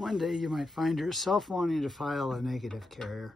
One day you might find yourself wanting to file a negative carrier.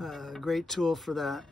A great tool for that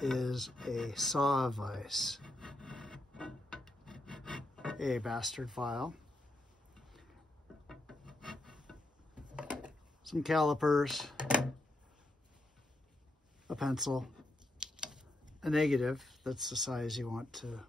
is a saw vise, a bastard file, some calipers, a pencil, a negative, that's the size you want to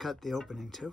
cut the opening to.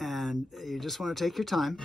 And you just want to take your time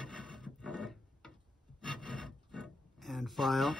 and file,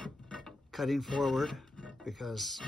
cutting forward because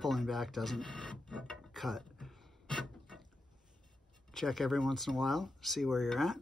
pulling back doesn't cut. Check every once in a while, see where you're at.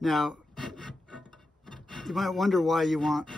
Now, you might wonder why you want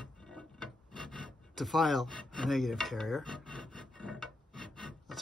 to file a negative carrier.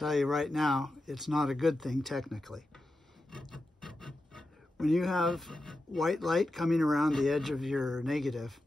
Tell you right now, it's not a good thing technically. When you have white light coming around the edge of your negative,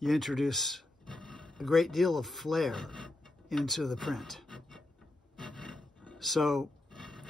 you introduce a great deal of flare into the print. So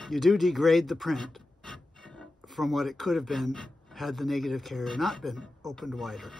you do degrade the print from what it could have been had the negative carrier not been opened wider.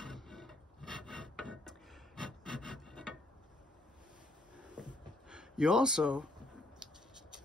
You also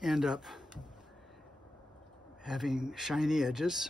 end up having shiny edges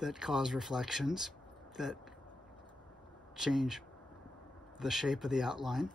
that cause reflections that change the shape of the outline.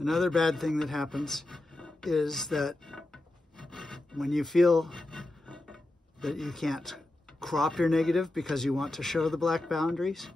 Another bad thing that happens is that when you feel that you can't crop your negative because you want to show the black boundaries,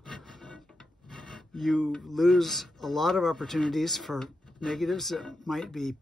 you lose a lot of opportunities for negatives that might be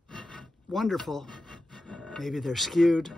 wonderful. Maybe they're skewed.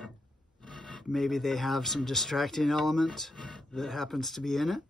Maybe they have some distracting element that happens to be in it.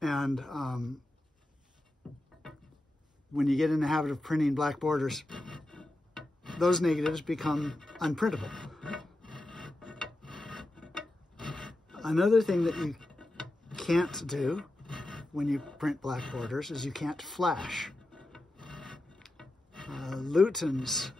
And um, when you get in the habit of printing black borders, those negatives become unprintable. Another thing that you can't do when you print black borders is you can't flash. Uh, Lootens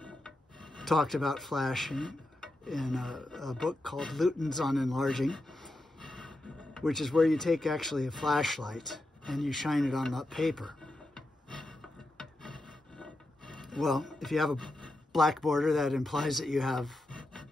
talked about flashing in a, a book called Lootens on Enlarging, which is where you take actually a flashlight and you shine it on that paper. Well, if you have a black border, that implies that you have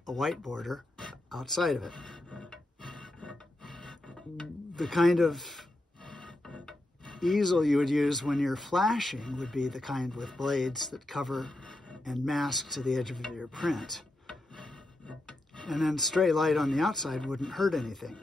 a white border outside of it. The kind of easel you would use when you're flashing would be the kind with blades that cover and mask to the edge of your print. And then stray light on the outside wouldn't hurt anything.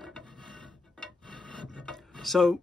So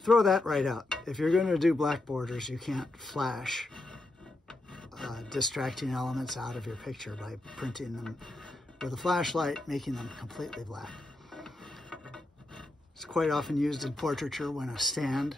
throw that right out. If you're going to do black borders, you can't flash uh, distracting elements out of your picture by printing them with a flashlight, making them completely black. It's quite often used in portraiture when a stand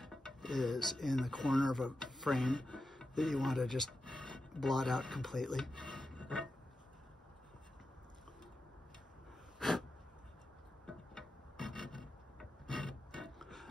is in the corner of a frame that you want to just blot out completely.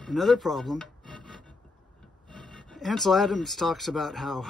Another problem, Ansel Adams talks about how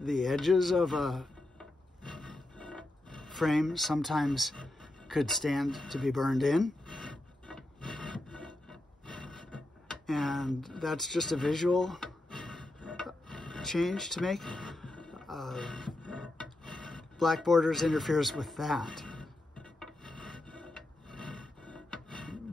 the edges of a frame sometimes could stand to be burned in. And that's just a visual change to make. Uh, black borders interferes with that.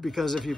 Because if you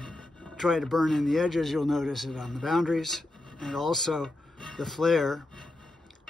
try to burn in the edges, you'll notice it on the boundaries. And also the flare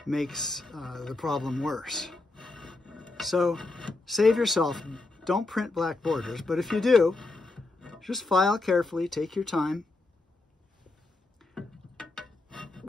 makes uh, the problem worse. So save yourself. Don't print black borders, but if you do, just file carefully, take your time.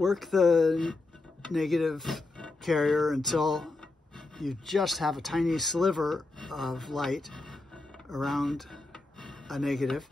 Work the negative carrier until you just have a tiny sliver of light around a negative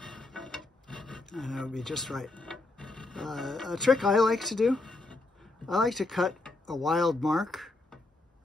and it'll be just right. Uh, a trick I like to do, I like to cut a wild mark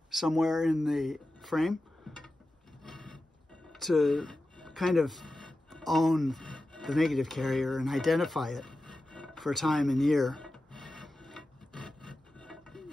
somewhere in the frame to kind of own the negative carrier and identify it for time and year.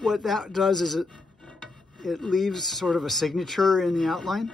What that does is it it leaves sort of a signature in the outline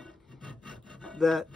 that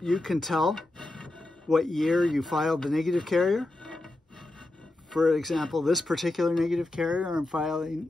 you can tell what year you filed the negative carrier. For example, this particular negative carrier I'm filing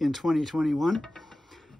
in 2021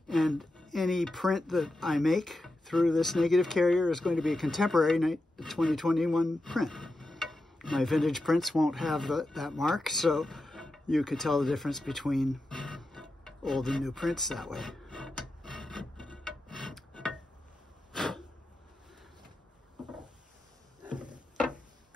and any print that I make through this negative carrier is going to be a contemporary 2021 print. My vintage prints won't have the, that mark, so you could tell the difference between old and new prints that way.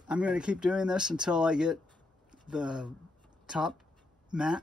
I'm going to keep doing this until I get the top mat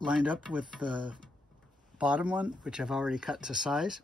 lined up with the bottom one, which I've already cut to size.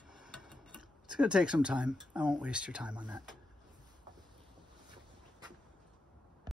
It's going to take some time. I won't waste your time on that.